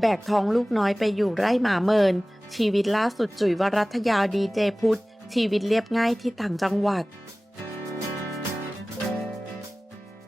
แบกท้องลูกน้อยไปอยู่ไร่หมาเมิน ชีวิตล่าสุดจุ๋ยวรัตยาดีเจพุทธ ชีวิตเรียบง่ายที่ต่างจังหวัด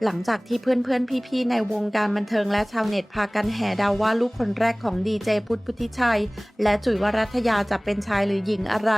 หลังจากที่เพื่อนๆ พี่ๆ ในวงการบันเทิงและชาวเน็ตพากันแห่เดาว่าลูกคนแรกของดีเจพุทธพุทธิชัย และจุ๋ยวรัตยาจะเป็นชายหรือหญิงอะไร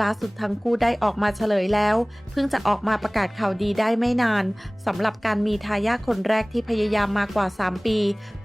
ล่าสุดทั้งคู่ได้ออกมาเฉลยแล้ว เพิ่งจะออกมาประกาศข่าวดีได้ไม่นานสำหรับการมีทายาทคนแรกที่พยายามมากว่า 3 ปี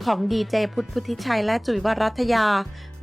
ของดีเจพุทธพุทธิชัยและจุ๋ยวรัตยา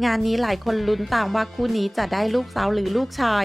งานนี้หลายคนลุ้นตามว่าคู่นี้จะได้ลูกสาวหรือลูกชาย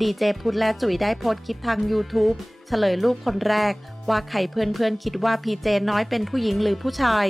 ดีเจพุทธและจุ๋ยได้โพสต์คลิปทาง YouTube เฉลยลูกคนแรก ว่าใครเพื่อนๆคิดว่าพีเจน้อยเป็นผู้หญิงหรือผู้ชาย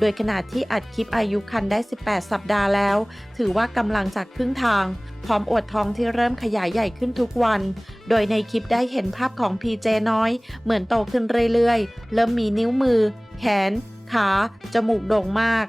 โดยขณะที่อัดคลิปอายุคันได้ 18 สัปดาห์แล้ว ถือว่ากำลังจากครึ่งทาง พร้อมอวดท้องที่เริ่มขยายใหญ่ขึ้นทุกวัน โดยในคลิปได้เห็นภาพของพีเจน้อย เหมือนโตขึ้นเรื่อยๆ เริ่มมีนิ้วมือ แขน ขา จมูกโด่งมาก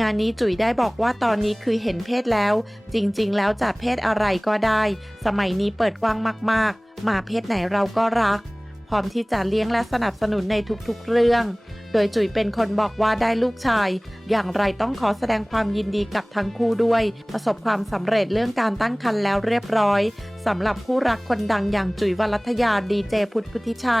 งานนี้จุ๋ยได้บอกว่าตอนนี้คือเห็นเพศแล้ว จริงๆ แล้วจะเพศอะไรก็ได้ สมัยนี้เปิดกว้างมากๆ มาเพศไหนเราก็รัก พร้อมที่จะเลี้ยงและสนับสนุนในทุกๆเรื่อง โดยจุ๋ยเป็นคนบอกว่าได้ลูกชาย อย่างไรต้องขอแสดงความยินดีกับทั้งคู่ด้วย ประสบความสำเร็จเรื่องการตั้งครรภ์แล้วเรียบร้อยสำหรับคู่รักคนดังอย่างจุ๋ยวรัตยาดีเจพุทธพุทธิชั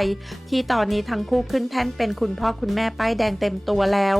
ย ที่ตอนนี้ทั้งคู่ขึ้นแท่นเป็นคุณพ่อคุณแม่ป้ายแดงเต็มตัวแล้ว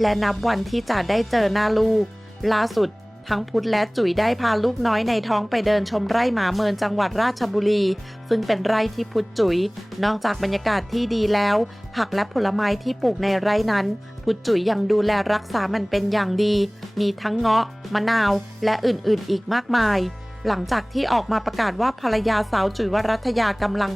และนับวันที่จะได้เจอหน้าลูก ล่าสุด ทั้งพุทธและจุ๋ยได้พาลูกน้อยในท้องไปเดินชมไร่หมาเมินจังหวัดราชบุรี ซึ่งเป็นไร่ที่พุทธจุ๋ย นอกจากบรรยากาศที่ดีแล้ว ผักและผลไม้ที่ปลูกในไร่นั้น พุทธจุ๋ยยังดูแลรักษามันเป็นอย่างดี มีทั้งเงาะ มะนาว และอื่นๆ อีกมากมาย หลังจากที่ออกมาประกาศว่าภรรยาสาวจุ๋ยวรัตยากำลัง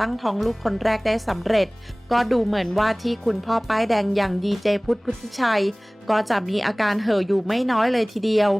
ตั้งท้องลูกคนแรกได้สำเร็จ ก็ดูเหมือนว่าที่คุณพ่อป้ายแดงอย่างดีเจพุทธพุทธิชัย ก็จะมีอาการเห่ออยู่ไม่น้อยเลยทีเดียว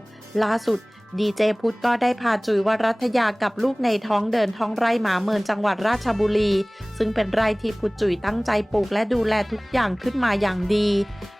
ล่าสุดดีเจพุทธก็ได้พาจุ๋ยวรัตยากับลูกในท้องเดินท้องไร่หมาเมินจังหวัดราชบุรี ซึ่งเป็นไร่ที่พุทธจุ๋ยตั้งใจปลูกและดูแลทุกอย่างขึ้นมาอย่างดี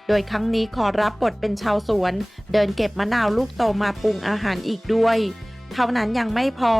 โดยครั้งนี้ขอรับบทเป็นชาวสวน เดินเก็บมะนาวลูกโตมาปรุงอาหารอีกด้วย เท่านั้นยังไม่พอ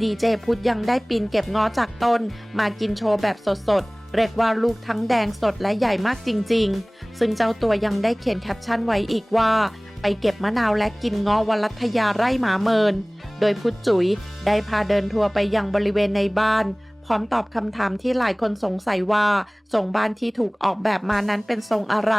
ดีเจพุทธยังได้ปีนเก็บง้อจากต้น มากินโชว์แบบสดๆ เรียกว่าลูกทั้งแดงสดและใหญ่มากจริงๆ ซึ่งเจ้าตัวยังได้เขียนแคปชั่นไว้อีกว่า ไปเก็บมะนาวและกินง้อวัลัทยาไร่หมาเมิน โดยพุทธจุ๋ยได้พาเดินทัวร์ไปยังบริเวณในบ้าน พร้อมตอบคำถามที่หลายคนสงสัยว่าทรงบ้านที่ถูกออกแบบมานั้นเป็นทรงอะไร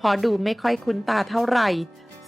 พอดูไม่ค่อยคุ้นตาเท่าไหร่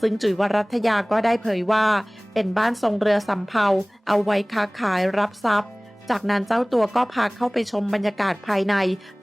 ซึ่งจุ๋ยวรัตยาก็ได้เผยว่า เป็นบ้านทรงเรือสำเภาเอาไว้ค้าขายรับทรัพย์ จากนั้นเจ้าตัวก็พาเข้าไปชมบรรยากาศภายใน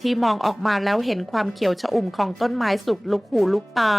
ที่มองออกมาแล้วเห็นความเขียวชอุ่มของต้นไม้สุกลุกหูลุกตา